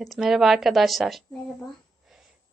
Evet merhaba arkadaşlar. Merhaba.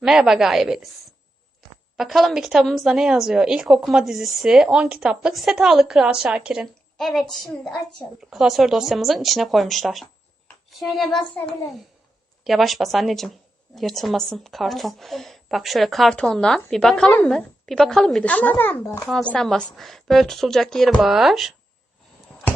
Merhaba Gayebeliz. Bakalım bir kitabımızda ne yazıyor? İlk okuma dizisi 10 kitaplık set aldık Kral Şakir'in. Evet şimdi açalım. Klasör dosyamızın içine koymuşlar. Şöyle basabilirim. Yavaş bas anneciğim. Yırtılmasın karton. Bak şöyle kartondan bir bakalım mı? Bir bakalım bir dışına. Ama ben bas. Tamam sen bas. Böyle tutulacak yeri var.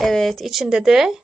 Evet içinde de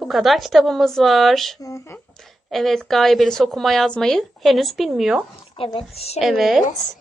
bu kadar kitabımız var. Hı hı. Evet Gayebelis okuma yazmayı henüz bilmiyor. Evet şimdi Evet.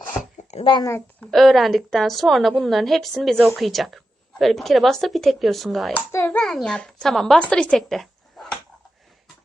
ben. Öğrendikten sonra bunların hepsini bize okuyacak. Böyle bir kere bastır bir tekliyorsun Gaye. Dur ben yap. Tamam bastır itekle.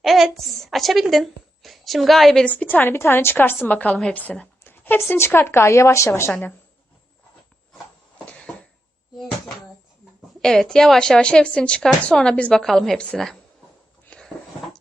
Evet açabildin. Şimdi Gaye Belis bir tane bir tane çıkarsın bakalım hepsini. Hepsini çıkart Gaye yavaş yavaş annem. Evet yavaş yavaş hepsini çıkart sonra biz bakalım hepsine.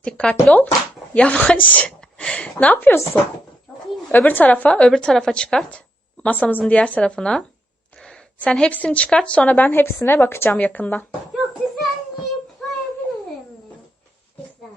Dikkatli ol. Yavaş. ne yapıyorsun? Öbür tarafa öbür tarafa çıkart. Masamızın diğer tarafına. Sen hepsini çıkart sonra ben hepsine bakacağım yakından. Yok güzel koyabilir miyim? Güzel.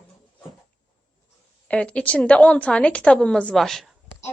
Evet içinde 10 tane kitabımız var.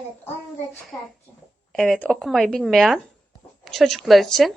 Evet onu da çıkartacağım. Evet okumayı bilmeyen çocuklar için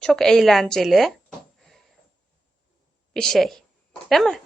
çok eğlenceli bir şey. Değil mi?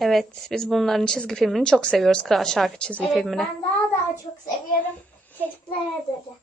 Evet biz bunların çizgi filmini çok seviyoruz. Kral Şarkı çizgi Evet filmini. ben daha daha çok seviyorum. Çocuklara göre.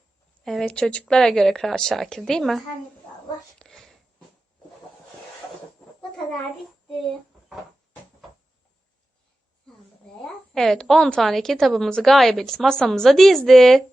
Evet çocuklara göre Kral Şakir değil mi? Hani var. Bu kadar bitti. Evet 10 tane kitabımızı Gaye Belis masamıza dizdi.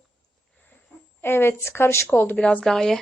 Evet karışık oldu biraz Gaye.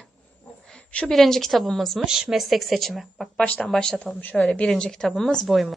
Şu birinci kitabımızmış. Meslek seçimi. Bak baştan başlatalım şöyle. Birinci kitabımız buymuş.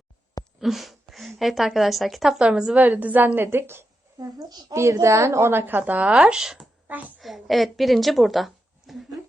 evet arkadaşlar kitaplarımızı böyle düzenledik. Hı hı. Birden ona kadar. Başlayalım. Evet birinci burada.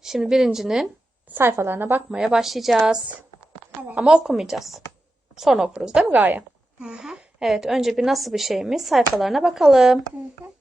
Şimdi birincinin sayfalarına bakmaya başlayacağız. Evet. Ama okumayacağız. Sonra okuruz değil mi Gaye? Hı hı. Evet önce bir nasıl bir şeymiş sayfalarına bakalım. Hı hı.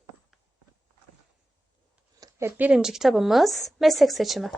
Evet birinci kitabımız meslek seçimi.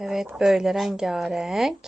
Evet böyle rengarenk.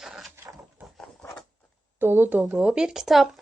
Dolu dolu bir kitap.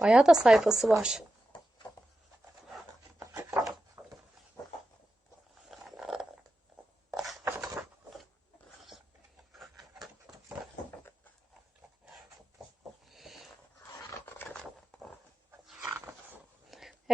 Bayağı da sayfası var.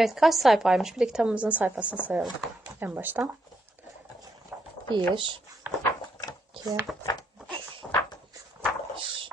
Evet kaç sayfaymış? Bir de kitabımızın sayfasını sayalım. En baştan. 1 2 3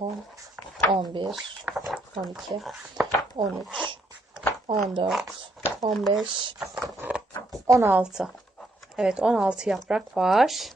10 11 12 13 14 15 16 Evet 16 yaprak var.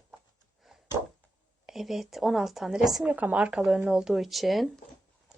Evet 16 tane resim yok ama arkalı önlü olduğu için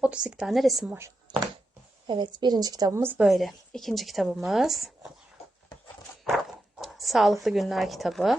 32 tane resim var. Evet birinci kitabımız böyle. İkinci kitabımız Sağlıklı Günler kitabı.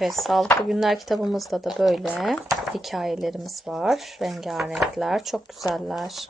Evet, Sağlıklı Günler kitabımızda da böyle hikayelerimiz var. Rengarenkler, çok güzeller.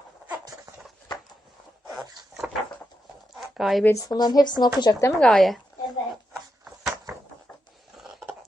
Gaye Belis bunların hepsini okuyacak değil mi Gaye? Evet.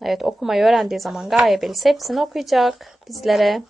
Evet okumayı öğrendiği zaman Gaye Belis hepsini okuyacak bizlere.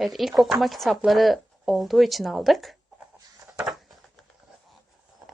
Evet ilk okuma kitapları olduğu için aldık.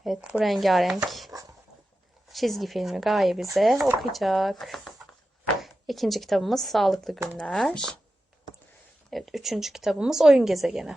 Evet bu rengarenk çizgi filmi Gaye bize okuyacak. İkinci kitabımız Sağlıklı Günler. Evet üçüncü kitabımız Oyun Gezegeni.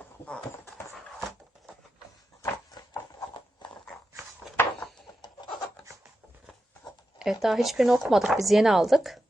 Evet daha hiçbirini okumadık. Biz yeni aldık.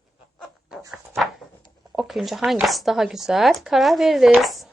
Okuyunca hangisi daha güzel karar veririz.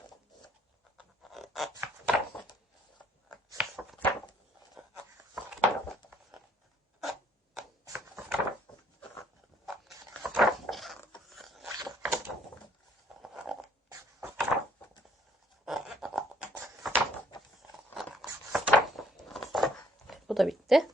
da bitti.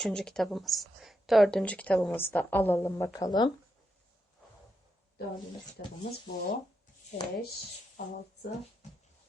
Üçüncü kitabımız. Dördüncü kitabımızı da alalım bakalım. Dördüncü kitabımız bu. Beş, altı.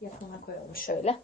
Yakına koyalım şöyle.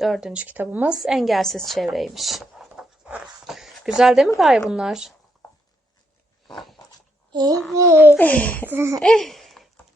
Dördüncü kitabımız engelsiz çevreymiş. Güzel değil mi Gaye bunlar? Evet.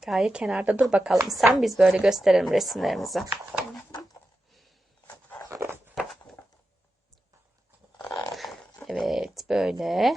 Gaye kenarda dur bakalım. Sen biz böyle gösterelim resimlerimizi. Evet böyle.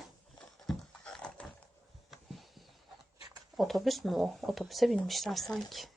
Otobüs mü o? Otobüse binmişler sanki.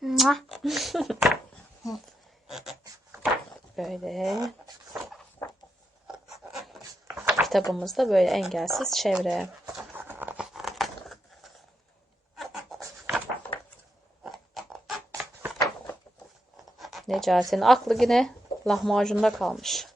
Böyle. Kitabımız da böyle engelsiz çevre. Necati'nin aklı yine lahmacunda kalmış.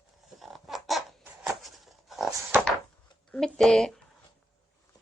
Bitti.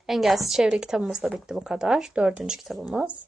Engelsiz çevre kitabımız da bitti bu kadar. Dördüncü kitabımız.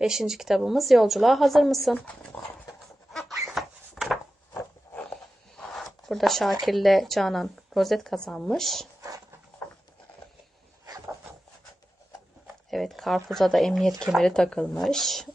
Beşinci kitabımız Yolculuğa Hazır mısın? Burada Şakir'le Canan rozet kazanmış. Evet karpuza da emniyet kemeri takılmış.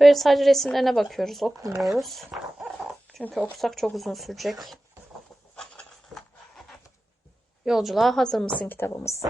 Böyle sadece resimlerine bakıyoruz, okumuyoruz. Çünkü okusak çok uzun sürecek. Yolculuğa hazır mısın kitabımız?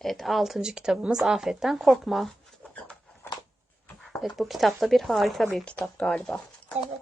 Evet, altıncı kitabımız Afetten Korkma. Evet, bu kitap da bir harika bir kitap galiba. Evet.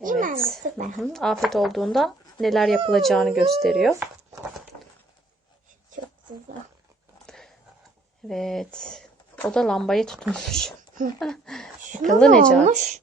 Evet. Hı hı. Afet olduğunda neler yapılacağını gösteriyor. Çok güzel. Evet. O da lambayı tutmuş. Akıllı ne olmuş?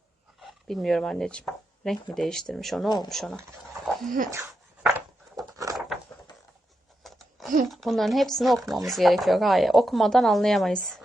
Bilmiyorum anneciğim. Renk mi değiştirmiş o? Ne olmuş ona? Bunların hepsini okumamız gerekiyor Gaye. Okumadan anlayamayız.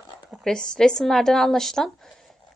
Res- resimlerden anlaşılan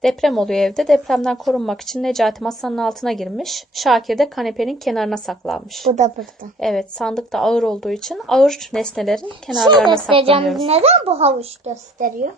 deprem oluyor evde. Depremden korunmak için Necati masanın altına girmiş. Şakir de kanepenin kenarına saklanmış. Bu da burada. Evet sandık da ağır olduğu için ağır nesnelerin Şey kenarlarına göstereceğim. saklanıyoruz. Neden bu havuç gösteriyor?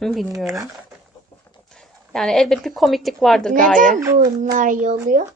Bilmiyorum. Yani elbet bir komiklik vardır Gaye. Neden bunlar yoluyor?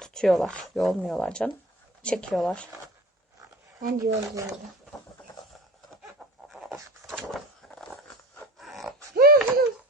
Tutuyorlar. Yolmuyorlar canım. Çekiyorlar. Ben de yolluyorum.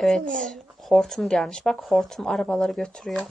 Evet. Hortum gelmiş. Bak hortum arabaları götürüyor.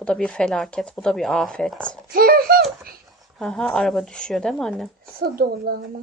Bu da bir felaket. Bu da bir afet. Aha araba düşüyor değil mi anne? Su dolu ama.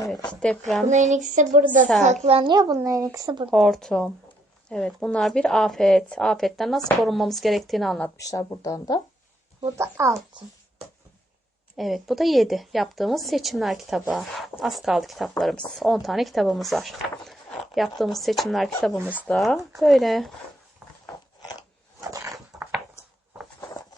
Evet deprem. Bunların ikisi burada Sel. saklanıyor. Bunların ikisi burada. Hortum. Evet bunlar bir afet. Afetten nasıl korunmamız gerektiğini anlatmışlar buradan da. Bu da altın. Evet bu da 7. Yaptığımız seçimler kitabı. Az kaldı kitaplarımız. 10 tane kitabımız var. Yaptığımız seçimler kitabımızda böyle.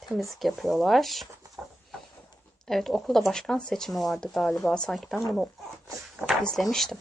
Temizlik yapıyorlar. Evet okulda başkan seçimi vardı galiba. Sanki ben bunu izlemiştim.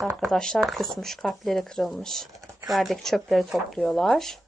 Arkadaşlar küsmüş, kalpleri kırılmış. Yerdeki çöpleri topluyorlar.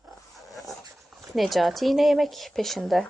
Necati yine yemek peşinde.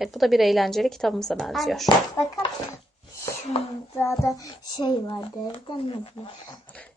Evet bu da bir eğlenceli kitabımıza benziyor. Bakın. Şurada da şey var. Mi?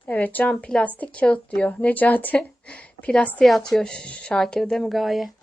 Evet cam plastik kağıt diyor. Necati plastiğe atıyor Şakir değil mi Gaye?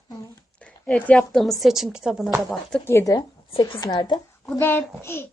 Evet yaptığımız seçim kitabına da baktık. 7. 8 nerede? Bu da hep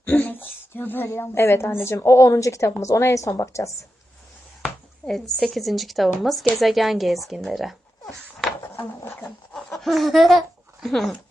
yemek istiyor musun? Evet anneciğim o 10. kitabımız. Ona en son bakacağız. Evet 8. kitabımız Gezegen Gezginleri. Ama bakalım.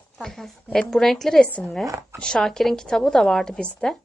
Evet bu renkli resimli. Şakir'in kitabı da vardı bizde.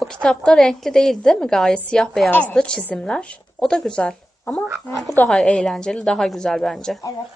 O kitapta renkli değildi değil mi Gaye? Siyah beyazdı Evet. çizimler. O da güzel. Ama bu daha eğlenceli, daha güzel bence. Evet.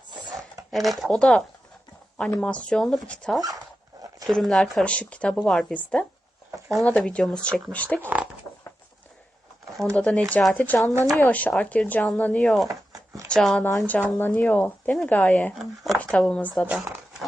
Evet o da animasyonlu bir kitap. Dürümler Karışık kitabı var bizde. Onunla da videomuz çekmiştik. Onda da Necati canlanıyor, Şakir canlanıyor, Canan canlanıyor. Değil mi Gaye? O kitabımızda da.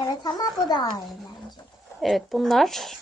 Evet ama bu daha eğlenceli. Evet bunlar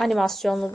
animasyonlu.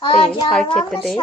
Aa, Değil, hareketli Canan ve değil.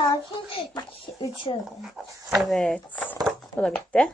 Üç, üçü. Evet. Bu da bitti.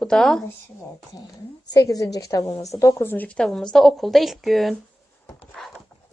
Bu da Bunu da şuraya atayım. 8. kitabımızda. 9. kitabımızda okulda ilk gün.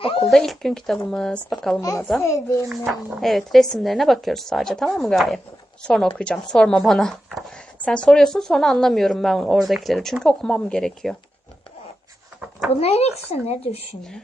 Okulda ilk gün kitabımız. Bakalım buna da. Evet resimlerine bakıyoruz sadece tamam mı Gaye? Sonra okuyacağım. Sorma bana. Sen soruyorsun sonra anlamıyorum ben oradakileri. Çünkü okumam gerekiyor. Bunların ikisi ne düşünüyor?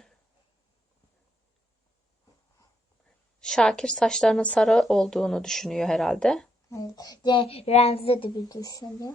Şakir saçlarının sarı olduğunu düşünüyor herhalde. Evet. De, Remzi de bir düşünüyor.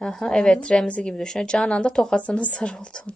Aha, evet Remzi gibi düşünüyor. Canan da tokasının sarı olduğunu.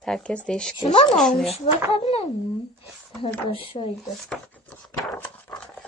Herkes değişik Şuna değişik ne düşünüyor. olmuş bakabilir miyim? Dur şöyle.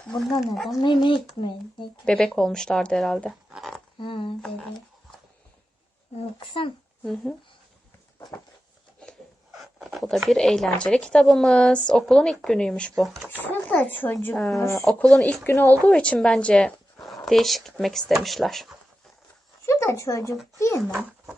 Bunda neden? Mehmet mi? Ne? Bebek olmuşlardı herhalde. Ha. Baksana. Hı hı. Bu da bir eğlenceli kitabımız. Okulun ilk günüymüş bu. Şu da çocukmuş. Ee, okulun ilk günü olduğu için bence değişik gitmek istemişler. Şu da çocuk değil mi?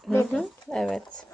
Hı hı, Evet.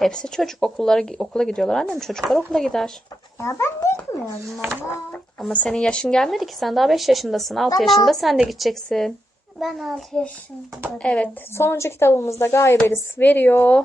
Hepsi çocuk okullara okula gidiyorlar. Annem çocuklar okula gider. Ya ben bilmiyorum ama. Ama senin yaşın gelmedi ki. Sen daha 5 yaşındasın. 6 Tamam. yaşında sen de gideceksin. Ben 6 yaşında. Evet. Sonuncu kitabımızda Gaybelis veriyor.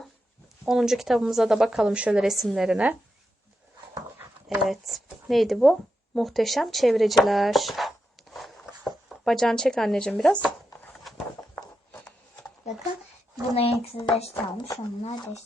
10. kitabımıza da bakalım şöyle resimlerine. Evet. Neydi bu? Muhteşem çevreciler. Bacağını çek anneciğim biraz. Bakın buna eksiz eşit almış. Onlar almış.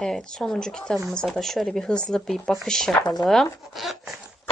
Evet, sonuncu kitabımıza da şöyle bir hızlı bir bakış yapalım.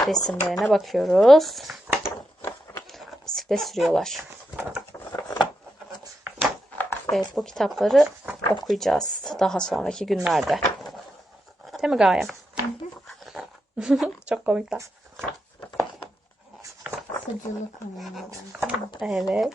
Resimlerine bakıyoruz. Bisiklet sürüyorlar. Evet, bu kitapları okuyacağız daha sonraki günlerde. Değil mi Gaye? Çok komikler. Sıcılık? Evet.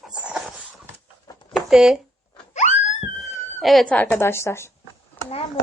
Bitti. Evet arkadaşlar.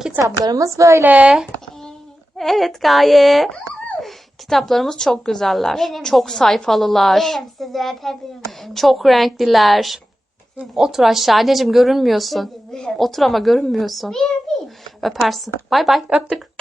Kitaplarımız böyle. Evet Gaye. Kitaplarımız çok güzeller. Benim Çok size. sayfalılar. Gelin sizi öpebilir miyim? Çok renkliler. Otur aşağı anneciğim görünmüyorsun. Otur ama görünmüyorsun. Öpersin. Bay bay öptük.